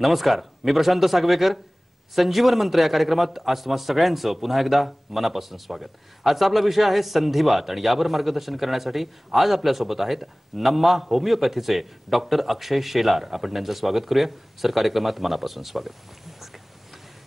नमस्कार मी प्रशांत सागवेकर संजीवन मंत्र या कार्यक्रमात आज तुम्हा सगळ्यांचं पुन्हा एकदा मनापासून स्वागत. आजचा आपला विषय आहे संधिवात आणि यावर मार्गदर्शन करण्यासाठी आज आपल्यासोबत आहेत नम्मा होमिओपॅथीचे डॉक्टर अक्षय शेलार. आपण त्यांचं स्वागत करूया. सर कार्यक्रमात मनापासून स्वागत.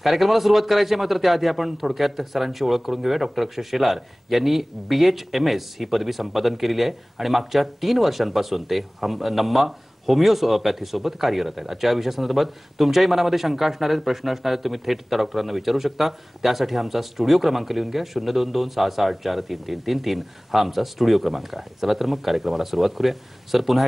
कार्यक्रमाला सुरुवात करायची आहे, मात्र त्याआधी आपण थोडक्यात सरांची ओळख करून घेऊया. डॉक्टर अक्षय शेलार यांनी बी एच एम एस ही पदवी संपादन केलेली आहे आणि मागच्या तीन वर्षांपासून ते हम- नम्मा होमिओपॅथी सोबत कार्यरत आहेत. आजच्या या विषयासंदर्भात तुमच्याही मनामध्ये शंका असणार आहेत प्रश्न असणार आहेत तुम्ही थेट त्या डॉक्टरांना विचारू शकता. त्यासाठी आमचा स्टुडिओ क्रमांक लिहून घ्या. शून्य दोन दोन सहा सहा आठ चार तीन तीन तीन तीन हा आमचा स्टुडिओ क्रमांक आहे. चला तर मग कार्यक्रमाला सुरुवात करूया. सर पुन्हा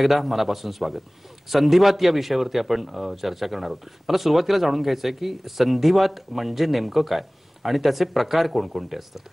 एकदा मनापासून स्वागत. संधिवात या विषयावरती आपण चर्चा करणार आहोत. मला सुरुवातीला जाणून घ्यायचं आहे की संधिवात म्हणजे नेमकं काय आणि त्याचे प्रकार कोणकोणते असतात?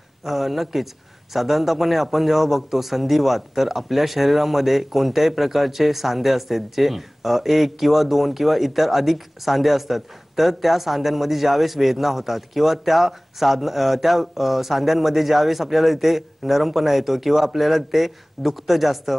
नक्कीच. साधारणतःपणे आपण जेव्हा बघतो संधिवात तर आपल्या शरीरामध्ये कोणत्याही प्रकारचे सांधे असतात जे अ, एक किंवा दोन किंवा इतर अधिक सांधे असतात तर त्या सांध्यांमध्ये ज्यावेळेस वेदना होतात किंवा त्या साधन अ, त्या अ, सांध्यांमध्ये ज्यावेळेस आपल्याला इथे नरमपणा येतो किंवा आपल्याला ते दुखतं जास्त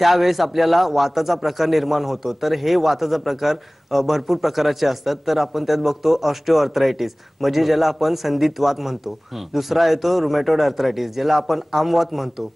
त्यावेळेस आपल्याला वाताचा प्रकार निर्माण होतो. तर हे वाताचा प्रकार भरपूर प्रकाराचे असतात. तर आपण त्यात बघतो ऑस्टिओआर्थरायटिस म्हणजे ज्याला आपण संधित वात म्हणतो. दुसरा येतो रुमॅटोड अर्थरायटिस ज्याला आपण आमवात म्हणतो.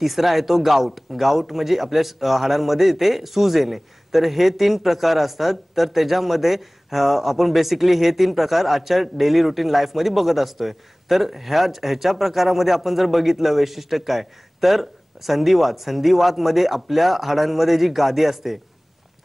तिसरा आहे तो गाऊट गाऊट म्हणजे आपल्या हाडांमध्ये ते सूज येणे. तर हे तीन प्रकार असतात. तर त्याच्यामध्ये आपण बेसिकली हे तीन प्रकार आजच्या डेली रुटीन लाईफमध्ये बघत असतोय. तर ह्या ह्याच्या प्रकारामध्ये आपण जर बघितलं वैशिष्ट्य काय? तर संधिवात. संधिवात मध्ये आपल्या हाडांमध्ये जी गादी असते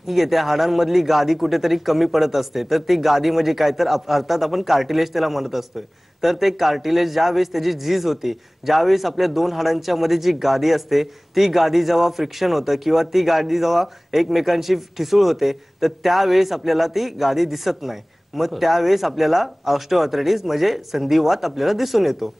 ठीक आहे त्या हाडांमधली गादी कुठेतरी कमी पडत असते. तर ती गादी म्हणजे काय? तर अर्थात आपण कार्टिलेज त्याला म्हणत असतोय. तर ते कार्टिलेज ज्यावेळेस त्याची झीज होती ज्यावेळेस आपल्या दोन हाडांच्या मध्ये जी गादी असते ती गादी जेव्हा फ्रिक्शन होतं किंवा ती गादी जेव्हा एकमेकांशी ठिसूळ होते तर त्यावेळेस आपल्याला ती गादी दिसत नाही. मग त्यावेळेस आपल्याला ऑस्टिओआर्थरायटिस म्हणजे संधिवात आपल्याला दिसून येतो.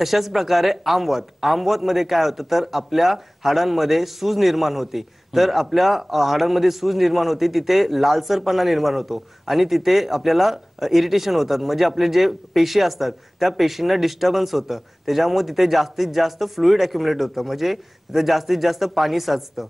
तशाच प्रकारे आमवात. आमवात मध्ये काय होतं तर आपल्या हाडांमध्ये सूज निर्माण होती. तर आपल्या हाडांमध्ये सूज निर्माण होती तिथे लालसरपणा निर्माण होतो आणि तिथे आपल्याला इरिटेशन होतात. म्हणजे आपले जे पेशी असतात त्या पेशींना डिस्टर्बन्स होतं. त्याच्यामुळे तिथे जास्तीत जास्त फ्लुइड अक्युमुलेट होतं. म्हणजे तिथे जास्तीत जास्त पाणी साचतं.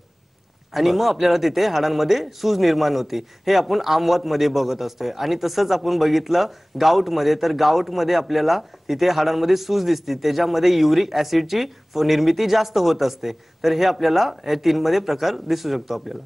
आणि मग आपल्याला तिथे हाडांमध्ये सूज निर्माण होती. हे आपण आमवात मध्ये बघत असतोय. आणि तसंच आपण बघितलं गाऊटमध्ये तर गाऊटमध्ये आपल्याला तिथे हाडांमध्ये सूज दिसते. त्याच्यामध्ये युरिक ऍसिडची निर्मिती जास्त होत असते. तर हे आपल्याला हे तीन मध्ये प्रकार दिसू शकतो आपल्याला.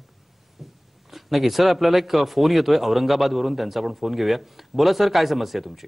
नक्की सर आपल्याला एक फोन येतोय. औरंगाबाद वरून त्यांचा आपण फोन घेऊया. बोला सर काय समस्या आहे तुमची?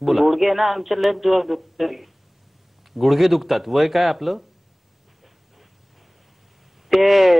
बोला. गुडघे ना आमच्या गुडघे दुखतात. वय काय आपलं? ते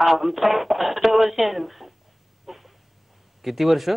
आमचं पासष्ट वर्ष. किती वर्ष?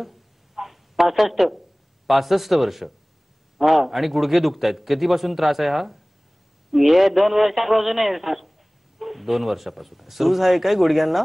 पासष्ट. पासष्ट वर्ष. हा. आणि गुडघे दुखतायत. कधीपासून त्रास आहे हा? हे दोन वर्षापासून आहे सर दोन वर्षापासून. सूज आहे काय गुडघ्यांना?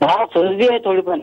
हा सर्दी आहे थोडी पण.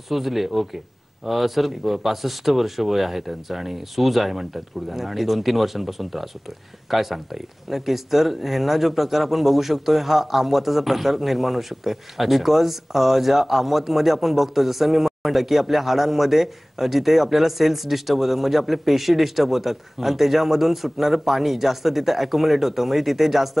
सुजले ओके. सर पासष्ट वर्ष वय आहे त्यांचं आणि सूज आहे म्हणतात गुडघ्यांना आणि दोन तीन वर्षांपासून त्रास होतोय. काय सांगता येईल? नक्कीच. तर ह्यांना जो प्रकार आपण बघू शकतोय हा आमवाताचा प्रकार निर्माण होऊ शकतोय. बिकॉज ज्या आमवात मध्ये आपण बघतो जसं मी म्हणलं की आपल्या हाडांमध्ये जिथे आपल्याला सेल्स डिस्टर्ब होतात म्हणजे आपले पेशी डिस्टर्ब होतात. आणि त्याच्यामधून सुटणारं पाणी जास्त तिथे अक्युमुलेट होतं. म्हणजे तिथे जास्त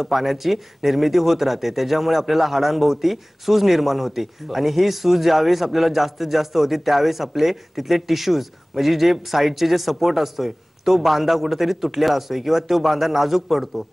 पाण्याची निर्मिती होत राहते. त्याच्यामुळे आपल्याला हाडांभोवती सूज निर्माण होती. आणि ही सूज ज्यावेळेस आपल्याला जास्तीत जास्त होती त्यावेळेस आपले तिथले टिश्यूज म्हणजे जे साईडचे जे सपोर्ट असतोय तो बांधा कुठेतरी तुटलेला असतोय किंवा तो बांधा नाजूक पडतो.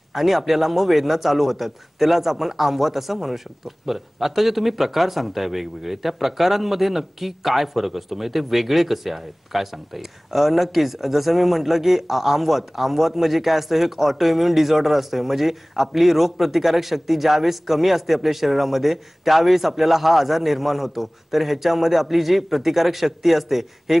आणि आपल्याला मग वेदना चालू होतात. त्यालाच आपण आंबवत असं म्हणू शकतो. बरं. आता जे तुम्ही प्रकार सांगताय वेगवेगळे त्या प्रकारांमध्ये नक्की काय फरक असतो? म्हणजे ते वेगळे कसे आहेत? काय सांगता येईल? नक्कीच. जसं मी म्हटलं की आ- आमवत आमवत म्हणजे काय असतं? हे एक ऑटो इम्युन डिझॉर्डर असतोय. म्हणजे आपली रोग प्रतिकारक शक्ती ज्यावेळेस कमी असते आपल्या शरीरामध्ये त्यावेळेस आपल्याला हा आजार निर्माण होतो. तर ह्याच्यामध्ये आपली जी प्रतिकारक शक्ती असते हे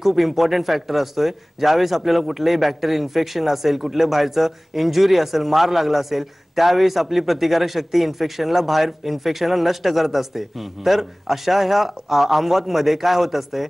खूप इम्पॉर्टंट फॅक्टर असतोय. ज्यावेळेस आपल्याला कुठलंही बॅक्टेरियल इन्फेक्शन असेल कुठल्या बाहेरचं इंजुरी असेल मार लागला असेल त्यावेळेस आपली प्रतिकारक शक्ती इन्फेक्शनला बाहेर इन्फेक्शनला नष्ट करत असते. तर अशा ह्या आमवात मध्ये काय होत असते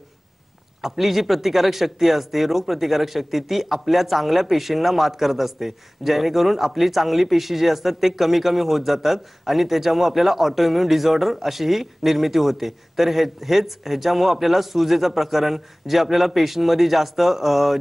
आपली जी प्रतिकारक शक्ती असते रोग प्रतिकारक शक्ती ती आपल्या चांगल्या पेशींना मात करत असते. जेणेकरून आपली चांगली पेशी जी असतात ते कमी कमी होत जातात आणि त्याच्यामुळे आपल्याला ऑटोइम्युन डिझॉर्डर अशी ही निर्मिती होते. तर हे हेच ह्याच्यामुळे आपल्याला सुजेचं प्रकरण जे आपल्याला पेशींमध्ये जास्त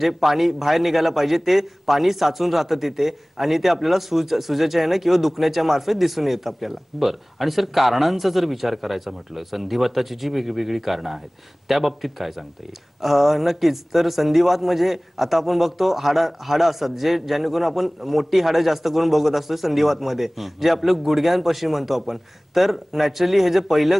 जे पाणी बाहेर निघायला पाहिजे ते पाणी साचून राहतं तिथे आणि ते आपल्याला सूज सुजेच्या यानं किंवा दुखण्याच्या मार्फत दिसून येतं आपल्याला. बर. आणि सर कारणांचा जर विचार करायचा म्हटलं संधिवाताची जी वेगवेगळी कारणं आहेत त्या बाबतीत काय सांगता येईल? नक्कीच. तर संधिवात म्हणजे आता आपण बघतो हाडा हाडं असतात जे जेणेकरून आपण मोठी हाडं जास्त करून बघत असतो संधिवात मध्ये जे आपलं गुडघ्यांपाशी म्हणतो आपण. तर नॅचरली हे जे पहिलं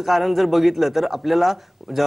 कारण जर बघितलं तर आपल्याला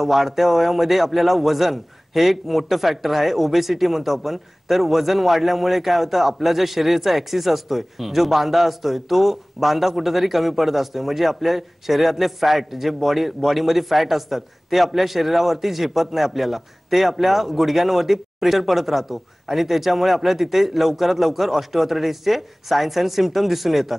वाढत्या वयामध्ये आपल्याला वजन हे एक मोठं फॅक्टर आहे. ओबेसिटी म्हणतो आपण. तर वजन वाढल्यामुळे काय होतं आपला जो शरीराचा ऍक्सिस असतोय जो बांधा असतोय तो बांधा कुठेतरी कमी पडत असतोय. म्हणजे आपल्या शरीरातले फॅट जे बॉडी बॉडीमध्ये फॅट असतात ते आपल्या शरीरावरती झेपत नाही आपल्याला. ते आपल्या गुडघ्यांवरती प्रेशर पडत राहतो. आणि त्याच्यामुळे आपल्याला तिथे लवकरात लवकर ऑस्टिओआर्थरायटिसचे सायन्स अँड सिम्पटम दिसून येतात.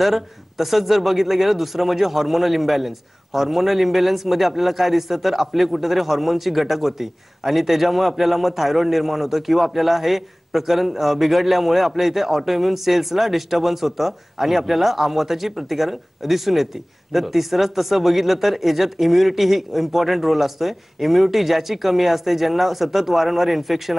तर तसंच जर बघितलं गेलं दुसरं म्हणजे हॉर्मोनल इम्बॅलन्स हॉर्मोनल इम्बॅलन्समध्ये आपल्याला काय दिसतं? तर आपले कुठेतरी हॉर्मोनची घटक होती. आणि त्याच्यामुळे आपल्याला मग थायरॉइड निर्माण होतं किंवा आपल्याला हे प्रकरण बिघडल्यामुळे आपल्या इथे ऑटोइम्युन सेल्सला डिस्टर्बन्स होतं आणि आपल्याला आमवाताची प्रतिकार दिसून येते. तर तिसरं तसं बघितलं तर याच्यात इम्युनिटी ही इम्पॉर्टंट रोल असतोय. इम्युनिटी ज्याची कमी असते ज्यांना सतत वारंवार इन्फेक्शन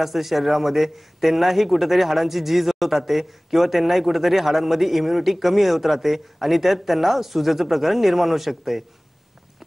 असते शरीरामध्ये त्यांनाही कुठेतरी हाडांची झीज होत राहते किंवा त्यांनाही कुठेतरी हाडांमध्ये इम्युनिटी कमी होत राहते आणि त्यात त्यांना सुजेचं प्रकरण निर्माण होऊ शकतंय.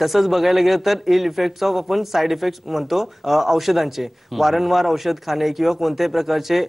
तसंच बघायला गेलं तर इल इफेक्ट्स ऑफ आपण साईड इफेक्ट्स म्हणतो औषधांचे. वारंवार औषध खाणे किंवा कोणत्याही प्रकारचे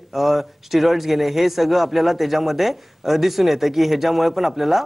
स्टिरॉइड्स घेणे हे सगळं आपल्याला त्याच्यामध्ये दिसून येतं की ह्याच्यामुळे पण आपल्याला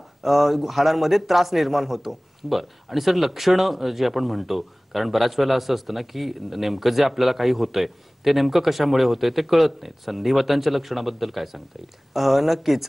हाडांमध्ये त्रास निर्माण होतो. बर. आणि सर लक्षणं जे आपण म्हणतो कारण बऱ्याच वेळेला असं असतं ना की नेमकं जे आपल्याला काही होतंय ते नेमकं कशामुळे होतंय ते कळत नाही संधिवातांच्या लक्षणाबद्दल काय सांगता येईल? नक्कीच.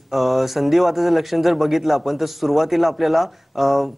संधिवाताचं लक्षण जर बघितलं आपण तर सुरुवातीला आपल्याला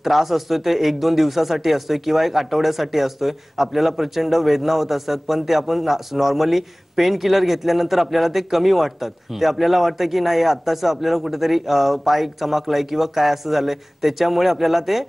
त्रास असतोय ते एक दोन दिवसासाठी असतोय किंवा एक आठवड्यासाठी असतोय. आपल्याला प्रचंड वेदना होत असतात पण ते आपण नॉर्मली पेन किलर घेतल्यानंतर आपल्याला ते कमी वाटतात. ते आपल्याला वाटतं की नाही आत्ताच आपल्याला कुठेतरी पाय चमकलाय किंवा काय असं झालंय त्याच्यामुळे आपल्याला ते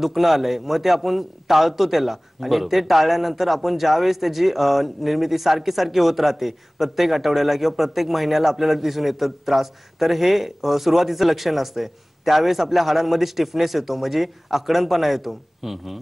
दुखणं आलंय. मग ते आपण टाळतो त्याला. आणि ते टाळल्यानंतर आपण ज्यावेळेस त्याची निर्मिती सारखी सारखी होत राहते प्रत्येक आठवड्याला किंवा प्रत्येक महिन्याला आपल्याला दिसून येतं त्रास तर हे सुरुवातीचं लक्षण असतंय. त्यावेळेस आपल्या हाडांमध्ये स्टिफनेस येतो म्हणजे आकडणपणा येतो.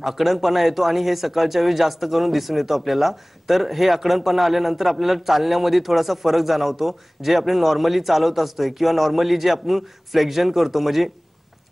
आकडणपणा येतो आणि हे सकाळच्या वेळी जास्त करून दिसून येतो आपल्याला. तर हे आकडणपणा आल्यानंतर आपल्याला चालण्यामध्ये थोडासा फरक जाणवतो. जे आपण नॉर्मली चालवत असतोय किंवा नॉर्मली जे आपण फ्लेक्झन करतो म्हणजे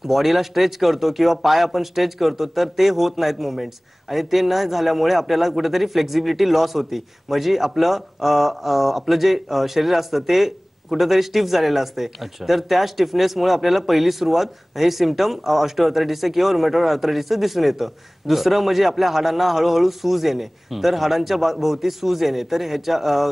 बॉडीला स्ट्रेच करतो किंवा पाय आपण स्ट्रेच करतो तर ते होत नाहीत मुवमेंट्स आणि ते न झाल्यामुळे आपल्याला कुठेतरी फ्लेक्झिबिलिटी लॉस होती. म्हणजे आपलं आपलं जे शरीर असतं ते कुठेतरी स्टिफ झालेलं असते. तर त्या स्टिफनेसमुळे आपल्याला पहिली सुरुवात हे सिमटम ऑस्टिओआर्थरायटिसचं किंवा रुमॅटॉइड आर्थरायटिसचं दिसून येतं. दुसरं म्हणजे आपल्या हाडांना हळूहळू सूज येणे. तर हाडांच्या भोवती सूज येणे. तर ह्याच्या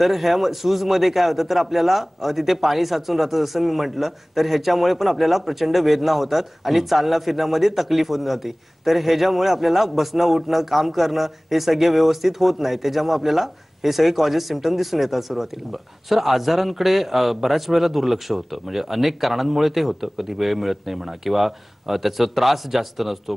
तर ह्या सूजमध्ये काय होतं तर आपल्याला तिथे पाणी साचून राहतं जसं मी म्हटलं. तर ह्याच्यामुळे पण आपल्याला प्रचंड वेदना होतात आणि चालण्या फिरण्यामध्ये तकलीफ होत जाते. तर ह्याच्यामुळे आपल्याला बसणं उठणं काम करणं हे सगळे व्यवस्थित होत नाही. त्याच्यामुळे आपल्याला हे सगळे कॉजेस सिमटम दिसून येतात सुरुवातीला. सर आजारांकडे बऱ्याच वेळेला दुर्लक्ष होतं. म्हणजे अनेक कारणांमुळे ते होतं. कधी वेळ मिळत नाही म्हणा किंवा त्याचा त्रास जास्त नसतो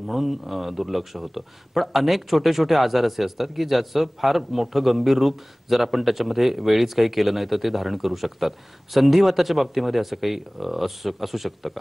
म्हणून दुर्लक्ष होतं. पण अनेक छोटे छोटे आजार असे असतात की ज्याचं फार मोठं गंभीर रूप जर आपण त्याच्यामध्ये वेळीच काही केलं नाही तर ते धारण करू शकतात. संधिवाताच्या बाबतीमध्ये असं काही असू असू शकतं का?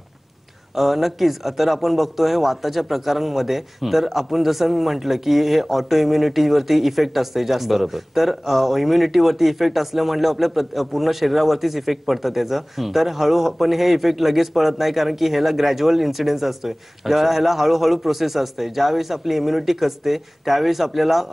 नक्कीच. तर आपण बघतो हे वाताच्या प्रकारांमध्ये तर आपण जसं मी म्हंटल की हे ऑटो इम्युनिटीवरती इफेक्ट असते जास्त. तर इम्युनिटीवरती इफेक्ट असलं म्हटलं आपल्या पूर्ण शरीरावरतीच इफेक्ट पडतं त्याचं. तर हळू पण हे इफेक्ट लगेच पडत नाही कारण की ह्याला ग्रॅज्युअल इन्सिडेन्स असतोय. ज्यावेळेला ह्याला हळूहळू प्रोसेस असते ज्यावेळेस आपली इम्युनिटी खचते त्यावेळेस आपल्याला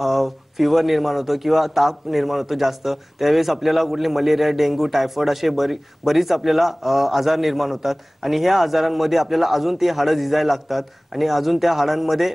फिवर निर्माण होतो किंवा ताप निर्माण होतो जास्त. त्यावेळेस आपल्याला कुठले मलेरिया डेंग्यू टायफॉइड असे बरी बरीच आपल्याला आजार निर्माण होतात. आणि ह्या आजारांमध्ये आपल्याला अजून ती हाडं झिजायला लागतात. आणि अजून त्या हाडांमध्ये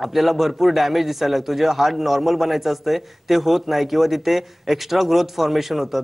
आपल्याला भरपूर डॅमेज दिसायला लागतो. जे हार्ड नॉर्मल बनायचं असतंय ते होत नाही किंवा तिथे एक्स्ट्रा ग्रोथ फॉर्मेशन होतात.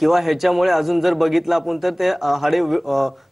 किंवा ह्याच्यामुळे अजून जर बघितलं आपण तर ते हाडे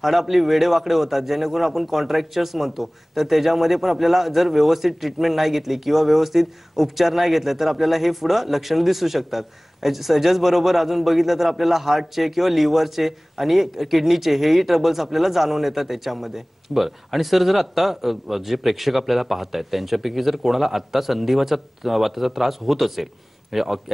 हाड आपली वेडे वाकडे होतात जेणेकरून आपण कॉन्ट्रॅक्चर्स म्हणतो. तर त्याच्यामध्ये पण आपल्याला जर व्यवस्थित ट्रीटमेंट नाही घेतली किंवा व्यवस्थित उपचार नाही घेतले तर आपल्याला हे पुढं लक्षणं दिसू शकतात. सजस बरोबर अजून बघितलं तर आपल्याला हार्टचे किंवा लिव्हरचे आणि किडनीचे हेही ट्रबल्स आपल्याला जाणून येतात त्याच्यामध्ये. बरं. आणि सर जर आता जे प्रेक्षक आपल्याला पाहत आहेत त्यांच्यापैकी जर कोणाला आत्ता संधिवाचा वाताचा त्रास होत असेल म्हणजे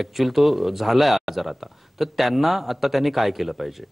ऍक्च्युअल तो झालाय आजार आता. तर त्यांना आता त्यांनी काय केलं पाहिजे?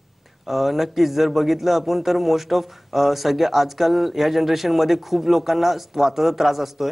नक्कीच. जर बघितलं आपण तर मोस्ट ऑफ सगळ्या आजकाल या जनरेशनमध्ये खूप लोकांना वाताचा त्रास असतोय.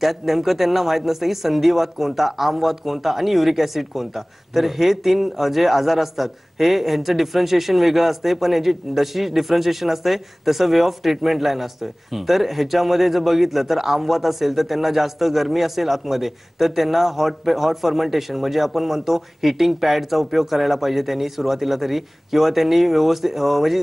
त्यात नेमकं त्यांना माहीत नसतं की संधिवात कोणता आमवात कोणता आणि युरिक ऍसिड कोणता. तर हे तीन जे आजार असतात हे ह्यांचं डिफरन्शिएशन वेगळं असते पण ह्याची जशी डिफरन्शिएशन असते तसं वे ऑफ ट्रीटमेंट लाईन असतोय. तर ह्याच्यामध्ये जर बघितलं तर आमवात असेल तर त्यांना जास्त गरमी असेल आतमध्ये तर त्यांना हॉट हॉट फर्मेंटेशन म्हणजे आपण म्हणतो हिटिंग पॅडचा उपयोग करायला पाहिजे त्यांनी सुरुवातीला तरी किंवा त्यांनी व्यवस्थित म्हणजे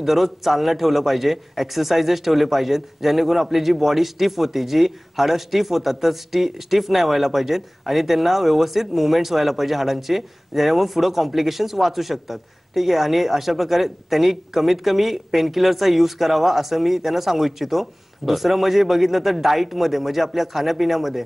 दररोज चालणं ठेवलं पाहिजे एक्सरसाइजेस ठेवले पाहिजेत जेणेकरून आपली जी बॉडी स्टिफ होती जी हाडं स्टिफ होतात तर स्टी स्टिफ नाही व्हायला पाहिजेत आणि त्यांना व्यवस्थित मुवमेंट्स व्हायला पाहिजे हाडांची ज्यामुळे पुढे कॉम्प्लिकेशन्स वाचू शकतात. ठीक आहे. आणि अशा प्रकारे त्यांनी कमीत कमी पेनकिलरचा यूज करावा असं मी त्यांना सांगू इच्छितो. दुसरं म्हणजे बघितलं तर डाईटमध्ये म्हणजे आपल्या खाण्यापिण्यामध्ये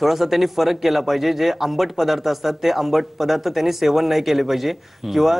थोडासा त्यांनी फरक केला पाहिजे. जे आंबट पदार्थ असतात ते आंबट पदार्थ त्यांनी सेवन नाही केले पाहिजे. किंवा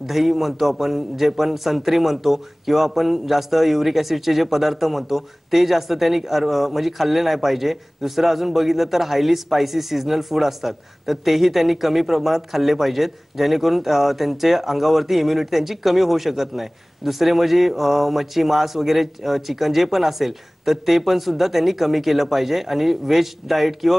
दही म्हणतो आपण जे पण संत्री म्हणतो किंवा आपण जास्त युरिक ऍसिडचे जे पदार्थ म्हणतो ते जास्त त्यांनी म्हणजे खाल्ले नाही पाहिजे. दुसरं अजून बघितलं तर हायली स्पायसी सिजनल फूड असतात. तर तेही त्यांनी कमी प्रमाणात खाल्ले पाहिजेत जेणेकरून त्यांच्या अंगावरती इम्युनिटी त्यांची कमी होऊ शकत नाही. दुसरे म्हणजे मच्छी मांस वगैरे चिकन जे पण असेल तर ते पण सुद्धा त्यांनी कमी केलं पाहिजे. आणि व्हेज डाएट किंवा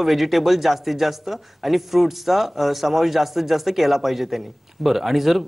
व्हेजिटेबल जास्तीत जास्त आणि फ्रुट्सचा समावेश जास्तीत जास्त केला पाहिजे त्यांनी. बरं आणि जर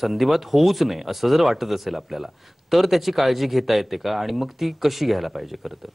संधिवात होऊच नये असं जर वाटत असेल आपल्याला तर त्याची काळजी घेता येते का? आणि मग ती कशी घ्यायला पाहिजे खरं तर?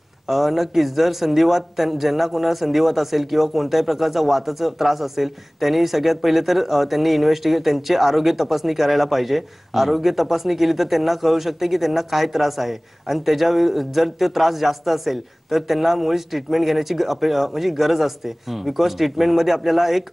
नक्कीच. जर संधिवात ज्यांना कोणाला संधिवात असेल किंवा कोणत्याही प्रकारचा वाताचा त्रास असेल त्यांनी सगळ्यात पहिले तर त्यांनी इन्व्हेस्टिगेट त्यांची आरोग्य तपासणी करायला पाहिजे. आरोग्य तपासणी केली तर त्यांना कळू शकते की त्यांना काय त्रास आहे. आणि त्याच्या जर तो त्रास जास्त असेल तर त्यांना मुळीच ट्रीटमेंट घेण्याची म्हणजे गरज असते. बिकॉज ट्रीटमेंटमध्ये आपल्याला एक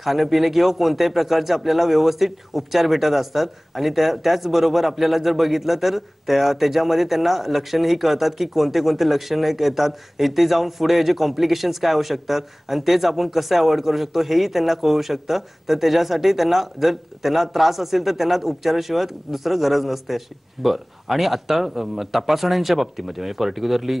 खाणंपिणं किंवा कोणत्याही प्रकारचे आपल्याला व्यवस्थित उपचार भेटत असतात. आणि त्या त्याचबरोबर आपल्याला जर बघितलं तर त्याच्यामध्ये त्यांना लक्षणंही कळतात की कोणते कोणते लक्षणं येतात. इथे जाऊन पुढे याचे कॉम्प्लिकेशन्स काय होऊ शकतात. आणि तेच आपण कसं अवॉइड करू शकतो हेही त्यांना कळू शकतं. तर त्याच्यासाठी त्यांना जर त्यांना त्रास असेल तर त्यांना उपचाराशिवाय दुसरं गरज नसते अशी. बरं. आणि आता तपासण्यांच्या बाबतीमध्ये म्हणजे पर्टिक्युलरली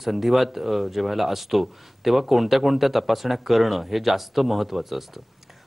संधिवात जेव्हा असतो तेव्हा कोणत्या कोणत्या तपासण्या करणं हे जास्त महत्वाचं असतं?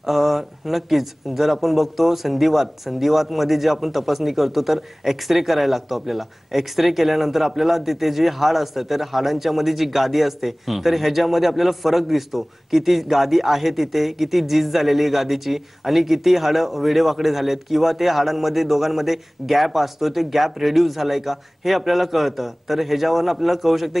नक्कीच. जर आपण बघतो संधिवात संधिवात मध्ये जे आपण तपासणी करतो तर एक्सरे करायला लागतो आपल्याला. एक्सरे केल्यानंतर आपल्याला तिथे जे हाड असतं तर हाडांच्या मध्ये जी गादी असते तर ह्याच्यामध्ये आपल्याला फरक दिसतो. किती गादी आहे तिथे किती झीज झालेली आहे गादीची आणि किती हाड वेडेवाकडे झालेत किंवा ते हाडांमध्ये दोघांमध्ये गॅप असतो ते गॅप रेड्यूस झालाय का हे आपल्याला कळतं. तर ह्याच्यावरून आपल्याला कळू शकतं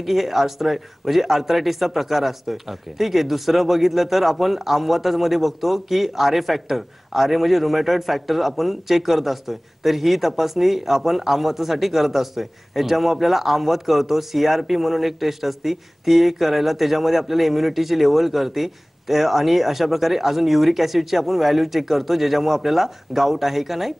की हे आर्थ्राय म्हणजे आर्थरायटिसचा प्रकार असतोय. ठीक आहे. दुसरं बघितलं तर आपण आमवाताच मध्ये बघतो की R A factor R A म्हणजे रुमॅटॉइड फॅक्टर आपण चेक करत असतोय. तर ही तपासणी आपण आमवातासाठी करत असतोय. ह्याच्यामुळे आपल्याला आमवात कळतो. सीआरपी म्हणून एक टेस्ट असती. ती एक करायला त्याच्यामध्ये आपल्याला इम्युनिटीची लेवल करते आणि अशा प्रकारे अजून युरिक ऍसिडची आपण व्हॅल्यू चेक करतो ज्याच्यामुळे आपल्याला गाऊट आहे का नाही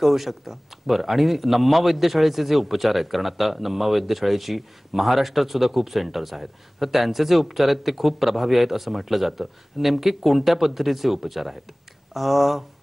कळू शकतं. बरं आणि नम्मा वैद्यशाळेचे जे उपचार आहेत कारण आता नम्मा वैद्यशाळेची महाराष्ट्रात सुद्धा खूप सेंटर्स आहेत. तर त्यांचे जे उपचार आहेत ते खूप प्रभावी आहेत असं म्हटलं जातं. नेमके कोणत्या पद्धतीचे उपचार आहेत?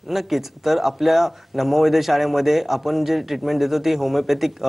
नक्कीच. तर आपल्या नमोवैद्य शाळेमध्ये आपण जे ट्रीटमेंट देतो ती होमिओपॅथिक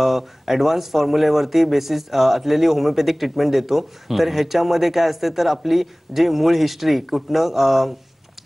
ऍडव्हान्स फॉर्म्युलेवरती बेसिस असलेली होमिओपॅथिक ट्रीटमेंट देतो. तर ह्याच्यामध्ये काय असते तर आपली जी मूळ हिस्ट्री कुठनं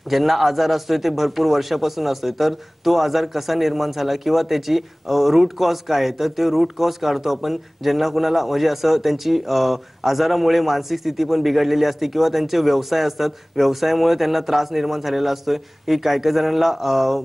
ज्यांना आजार असतोय ते भरपूर वर्षापासून असतोय. तर तो आजार कसा निर्माण झाला किंवा त्याची रूट कॉज काय आहे? तर ते रूट कॉज काढतो आपण. ज्यांना कुणाला म्हणजे असं त्यांची आजारामुळे मानसिक स्थिती पण बिघडलेली असते किंवा त्यांचे व्यवसाय असतात. व्यवसायामुळे त्यांना त्रास निर्माण झालेला असतोय. की काही काही जणांना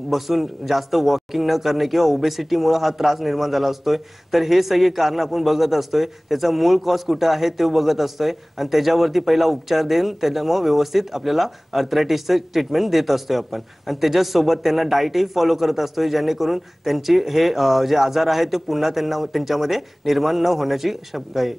बसून जास्त वॉकिंग न करणे किंवा ओबेसिटीमुळे हा त्रास निर्माण झाला असतोय. तर हे सगळे कारण आपण बघत असतोय. त्याचा मूळ कॉज कुठं आहे ते बघत असतोय. आणि त्याच्यावरती पहिला उपचार देऊन त्याच्यामुळे व्यवस्थित आपल्याला अर्थरायटिसचं ट्रीटमेंट देत असतोय आपण. आणि त्याच्यासोबत त्यांना डाएटही फॉलो करत असतोय जेणेकरून त्यांची हे जे आजार आहे ते पुन्हा त्यांना त्यांच्यामध्ये निर्माण न होण्याची शब्द आहे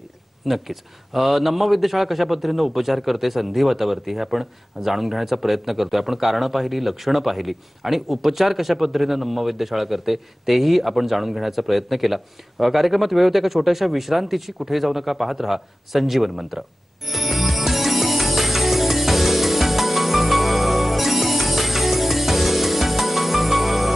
नक्कीच. नम्मा वैद्यशाळा कशा पद्धतीनं उपचार करते संधिवातावरती हे आपण जाणून घेण्याचा प्रयत्न करतोय. आपण कारणं पाहिली लक्षणं पाहिली आणि उपचार कशा पद्धतीनं नम्मा वैद्यशाळा करते तेही आपण जाणून घेण्याचा प्रयत्न केला. कार्यक्रमात वेळ होत्या एका छोट्याशा विश्रांतीची? कुठेही जाऊ नका पाहत राहा संजीवन मंत्र.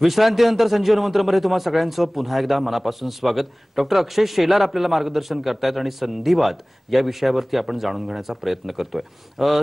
विश्रांतीनंतर संजीवन मंत्रमध्ये तुम्हाला सगळ्यांचं पुन्हा एकदा मनापासून स्वागत. डॉक्टर अक्षय शेलार आपल्याला मार्गदर्शन करतायत आणि संधिवात या विषयावरती आपण जाणून घेण्याचा प्रयत्न करतोय.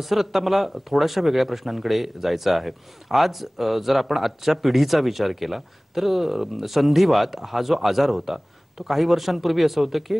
सर आत्ता मला थोड्याशा वेगळ्या प्रश्नांकडे जायचं आहे. आज जर आपण आजच्या पिढीचा विचार केला तर अ, संधिवात हा जो आजार होता तो काही वर्षांपूर्वी असं होतं की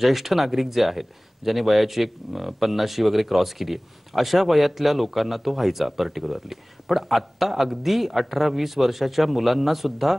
ज्येष्ठ नागरिक जे आहेत ज्याने वयाची एक पन्नाशी वगैरे क्रॉस केली आहे अशा वयातल्या लोकांना तो व्हायचा पर्टिक्युलरली. पण आत्ता अगदी अठरा वीस वर्षाच्या मुलांना सुद्धा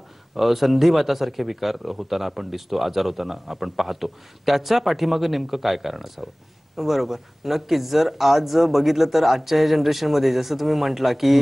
संधिवातासारखे विकार होताना आपण दिसतो आजार होताना आपण पाहतो. त्याच्या पाठीमागं नेमकं काय कारण असावं? बरोबर. नक्कीच. जर आज बघितलं तर आजच्या ह्या जनरेशनमध्ये जसं तुम्ही म्हटला की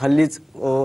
हल्लीच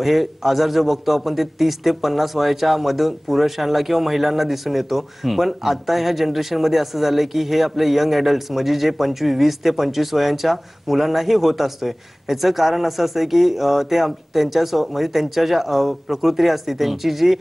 हे आजार जो बघतो आपण ते तीस ते पन्नास वयाच्या मधून पुरुषांना किंवा महिलांना दिसून येतो. पण आता ह्या जनरेशनमध्ये असं झालंय की हे आपले यंग ऍडल्ट म्हणजे जे पंचवीस वीस ते पंचवीस वयांच्या मुलांनाही होत असतोय. याचं कारण असं असतं की ते त्यांच्या म्हणजे त्यांच्या ज्या प्रकृती असते त्यांची जी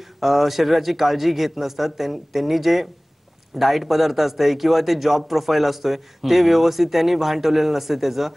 शरीराची काळजी घेत नसतात त्यां- त्यांनी जे डाएट पदार्थ असते किंवा ते जॉब प्रोफाईल असतोय ते व्यवस्थित त्यांनी भान ठेवलेलं नसतं त्याचं.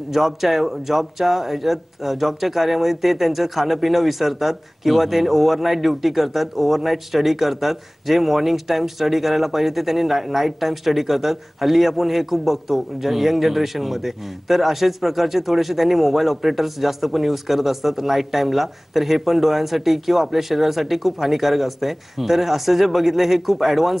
जॉबच्या जॉबच्या ह्याच्यात जॉबच्या कार्यामध्ये ते त्यांचं खाणं पिणं विसरतात किंवा ते ओव्हरनाईट ड्युटी करतात ओव्हरनाईट स्टडी करतात. जे मॉर्निंग टाइम स्टडी करायला पाहिजे ते त्यांनी नाईट टाइम स्टडी करतात. हल्ली आपण हे खूप बघतो यंग जनरेशनमध्ये. तर असेच प्रकारचे थोडेसे त्यांनी मोबाईल ऑपरेटर्स जास्त पण युज करत असतात नाईट टाइमला तर हे पण डोळ्यांसाठी किंवा आपल्या शरीरासाठी खूप हानिकारक असते तर असं जे बघितलं हे खूप ऍडव्हान्स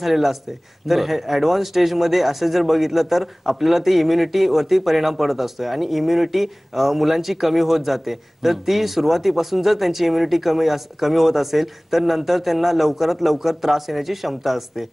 झालेलं असते. तर हे ऍडव्हान्स स्टेजमध्ये असं जर बघितलं तर आपल्याला ते इम्युनिटी वरती परिणाम पडत असतोय आणि इम्युनिटी मुलांची कमी होत जाते. तर ती सुरुवातीपासून जर त्यांची इम्युनिटी कमी कमी होत असेल तर नंतर त्यांना लवकरात लवकर त्रास येण्याची क्षमता असते.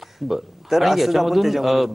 तर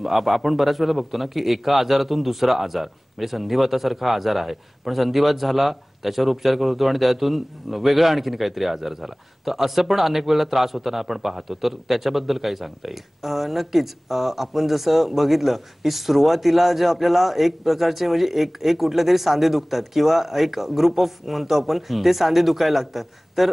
आपण बऱ्याच वेळेला बघतो ना की एका आजारातून दुसरा आजार म्हणजे संधिवातासारखा आजार आहे. पण संधिवात झाला त्याच्यावर उपचार करतो आणि त्यातून वेगळा आणखीन काहीतरी आजार झाला. तर असं पण अनेक वेळेला त्रास होताना आपण पाहतो. तर त्याच्याबद्दल काही सांगता येईल? नक्कीच. आपण जसं बघितलं की सुरुवातीला जे आपल्याला एक प्रकारचे म्हणजे एक एक कुठले तरी सांधे दुखतात किंवा एक ग्रुप ऑफ म्हणतो आपण ते सांधे दुखायला लागतात. तर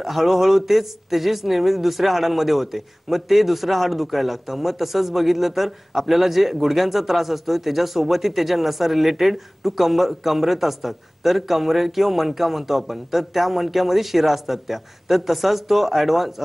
हळूहळू तेच त्याचीच निर्मिती दुसऱ्या हाडांमध्ये होते. मग ते दुसरं हाड दुखायला लागतं. मग तसंच बघितलं तर आपल्याला जे गुडघ्यांचा त्रास असतो त्याच्यासोबतही त्याच्या नसा रिलेटेड टू कंबर कमरेत असतात. तर कमरे किंवा मणका म्हणतो आपण तर त्या मणक्यामध्ये शिरा असतात त्या. तर तसाच तो ऍडव्हान्स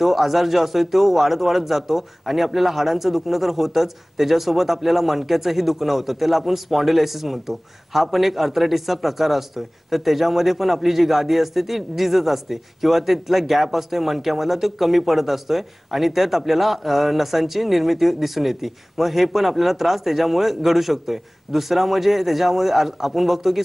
तो आजार जो असतो तो वाढत वाढत जातो आणि आपल्याला हाडांचं दुखणं तर होतच त्याच्यासोबत आपल्याला मणक्याचंही दुखणं होतं. त्याला आपण स्पॉन्डिलायसिस म्हणतो. हा पण एक अर्थरायटिसचा प्रकार असतोय. तर त्याच्यामध्ये पण आपली जी गादी असते ती झिजत असते किंवा तिथला गॅप असतोय मणक्यामधला तो कमी पडत असतोय आणि त्यात आपल्याला नसांची निर्मिती दिसून येते. मग हे पण आपल्याला त्रास त्याच्यामुळे घडू शकतोय. दुसरा म्हणजे त्याच्यामध्ये आपण बघतो की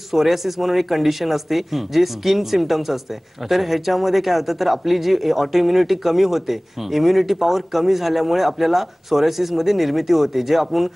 सोरियासिस म्हणून एक कंडिशन असते जी स्किन सिमटम्स असते. तर ह्याच्यामध्ये काय होतं तर आपली जी ऑटो इम्युनिटी कमी होते इम्युनिटी पॉवर कमी झाल्यामुळे आपल्याला सोरियासिसमध्ये निर्मिती होते जे आपण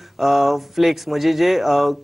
फ्लेक्स म्हणजे जे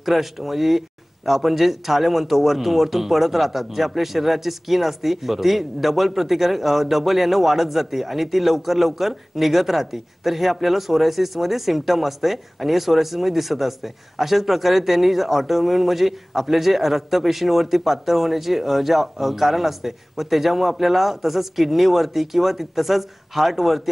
क्रस्ट म्हणजे आपण जे छाले म्हणतो वरतून वरतून पडत राहतात जे आपल्या शरीराची स्किन असती. ती डबल प्रतिकार डबल यानं वाढत जाते आणि ती लवकर लवकर निघत राहते. तर हे आपल्याला सोरायसिसमध्ये सिमटम असते आणि हे सोरायसिसमध्ये दिसत असते. अशाच प्रकारे त्यांनी ऑटोइम्युन म्हणजे आपल्या जे रक्तपेशींवरती पातळ होण्याची जे कारण असते मग त्याच्यामुळे आपल्याला तसंच किडनीवरती किंवा तसंच हार्ट वरती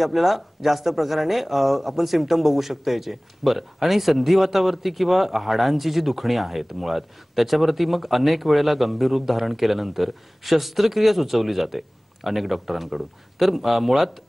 आपल्याला जास्त प्रकाराने आपण सिमटम बघू शकतो याचे. बरं. आणि संधिवातावरती किंवा हाडांची जी दुखणी आहेत मुळात त्याच्यावरती मग अनेक वेळेला गंभीर रूप धारण केल्यानंतर शस्त्रक्रिया सुचवली जाते अनेक डॉक्टरांकडून. तर मुळात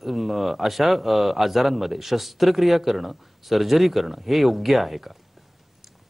अशा आजारांमध्ये शस्त्रक्रिया करणं सर्जरी करणं हे योग्य आहे का?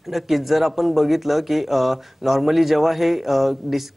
नक्कीच. जर आपण बघितलं की नॉर्मली जेव्हा हे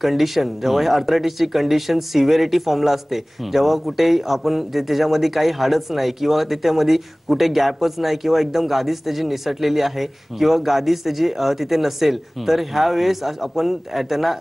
कंडिशन जेव्हा हे अर्थरायटिसची कंडिशन सिव्हिरिटी फॉर्मला असते जेव्हा कुठे आपण त्याच्यामध्ये काही हाडच नाही किंवा त्याच्यामध्ये कुठे गॅपच नाही किंवा एकदम गादीच त्याची निसटलेली आहे किंवा गादीच त्याची तिथे नसेल तर ह्या वेळेस आपण त्यांना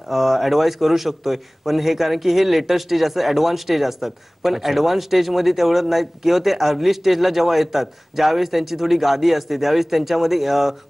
ऍडवाइस करू शकतोय. पण हे कारण की हे लेटर स्टेज असतं ऍडव्हान्स स्टेज असतात. पण ऍडव्हान्स स्टेजमध्ये तेवढं नाही किंवा ते अर्ली स्टेजला जेव्हा येतात ज्यावेळेस त्यांची थोडी गादी असते त्यावेळेस त्यांच्यामध्ये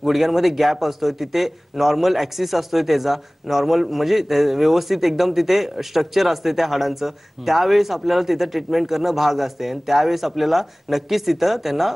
गुडघ्यांमध्ये गॅप असतो तिथे नॉर्मल ऍक्सिस असतोय त्याचा. नॉर्मल म्हणजे व्यवस्थित एकदम तिथे स्ट्रक्चर असते त्या हाडांचं. त्यावेळेस आपल्याला तिथं ट्रीटमेंट करणं भाग असते आणि त्यावेळेस आपल्याला नक्कीच तिथं त्यांना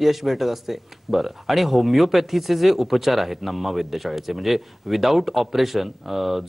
यश भेटत असते. बरं. आणि होमिओपॅथीचे जे उपचार आहेत नम्मा वेधशाळेचे म्हणजे विदाऊट ऑपरेशन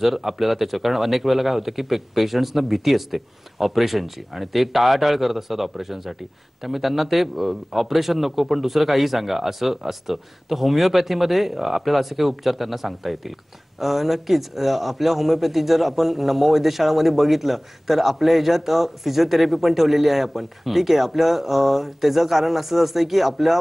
जर आपल्याला त्याचं कारण अनेक वेळेला काय होतं की पेशंट्सना भीती असते. ऑपरेशनची. आणि ते टाळाटाळ करत असतात ऑपरेशनसाठी. त्यामुळे त्यांना ते ऑपरेशन नको पण दुसरं काही सांगा असं असतं. तर होमिओपॅथीमध्ये आपल्याला असे काही उपचार त्यांना सांगता येतील. नक्कीच. आपल्या होमिओपॅथी जर आपण नमो वैद्यशाळामध्ये बघितलं तर आपल्या ह्याच्यात फिजिओथेरपी पण ठेवलेली आहे आपण. ठीक आहे. आपल्या अ, त्याचं कारण असंच असतं की आपल्या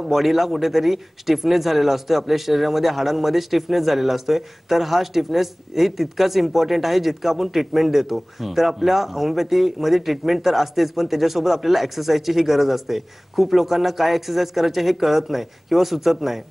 बॉडीला कुठेतरी स्टिफनेस झालेला असतोय. आपल्या शरीरामध्ये हाडांमध्ये स्टिफनेस झालेला असतोय. तर हा स्टिफनेस हे तितकाच इम्पॉर्टंट आहे जितकं आपण ट्रीटमेंट देतो. तर आपल्या होमिओपॅथी मध्ये ट्रीटमेंट तर असतेच पण त्याच्यासोबत आपल्याला एक्सरसाइजची ही गरज असते. खूप लोकांना काय एक्सरसाइज करायचे हे कळत नाही किंवा सुचत नाही.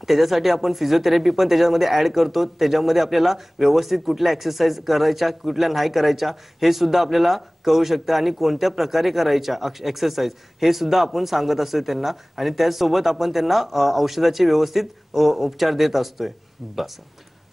त्याच्यासाठी आपण फिजिओथेरपी पण त्याच्यामध्ये ऍड करतो. त्याच्यामध्ये आपल्याला व्यवस्थित कुठल्या एक्सरसाइज करायच्या कुठल्या नाही करायच्या हे सुद्धा आपल्याला कळू शकतं आणि कोणत्या प्रकारे करायच्या एक्सरसाइज हे सुद्धा आपण सांगत असतो त्यांना. आणि त्याचसोबत आपण त्यांना औषधाचे व्यवस्थित उपचार देत असतोय. बस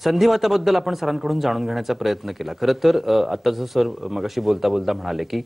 संधिवाताबद्दल आपण सरांकडून जाणून घेण्याचा प्रयत्न केला. खरं तर आता जसं सर मगाशी बोलता बोलता म्हणाले की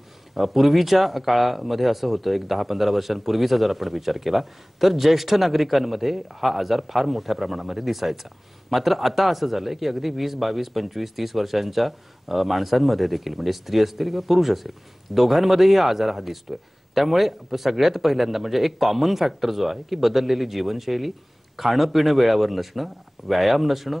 पूर्वीच्या काळामध्ये असं होतं एक दहा पंधरा वर्षांपूर्वीचा जर आपण विचार केला तर ज्येष्ठ नागरिकांमध्ये हा आजार फार मोठ्या प्रमाणामध्ये दिसायचा. मात्र आता असं झालंय की अगदी वीस बावीस पंचवीस तीस वर्षांच्या माणसांमध्ये देखील म्हणजे स्त्री असतील किंवा पुरुष असेल दोघांमध्येही हा आजार हा दिसतोय. त्यामुळे सगळ्यात पहिल्यांदा म्हणजे एक कॉमन फॅक्टर जो आहे की बदललेली जीवनशैली खाणं पिणं वेळावर नसणं व्यायाम नसणं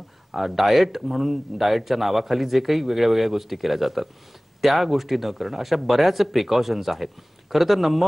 डाएट म्हणून डाएटच्या नावाखाली जे काही वेगळ्या वेगळ्या गोष्टी केल्या जातात त्या गोष्टी न करणं अशा बऱ्याच प्रिकॉशन्स आहेत. खरं तर नम्म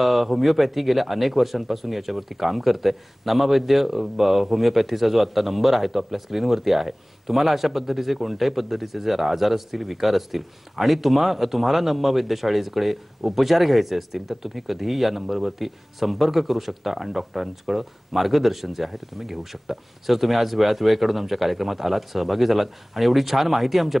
होमिओपॅथी गेल्या अनेक वर्षांपासून याच्यावरती काम करते नमा वैद्य ब- होमिओपॅथीचा जो आता नंबर आहे तो आपल्या स्क्रीनवरती आहे. तुम्हाला अशा पद्धतीचे कोणत्याही पद्धतीचे जर आजार असतील विकार असतील आणि तुम्हा तुम्हाला नम्मा वैद्यशाळेकडे उपचार घ्यायचे असतील तर तुम्ही कधीही या नंबरवरती संपर्क करू शकता आणि डॉक्टरांकडं मार्गदर्शन जे आहे ते तुम्ही घेऊ शकता. सर तुम्ही आज वेळात वेळ काढून आमच्या कार्यक्रमात आलात सहभागी झालात आणि एवढी छान माहिती आमच्या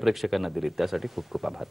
प्रेक्षकांना दिली त्यासाठी खूप खूप आभार.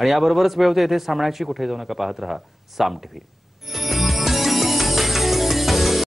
आणि याबरोबरच वेळ होते इथे सामन्याची कुठे जाऊ नका पाहत रहा साम टीव्ही.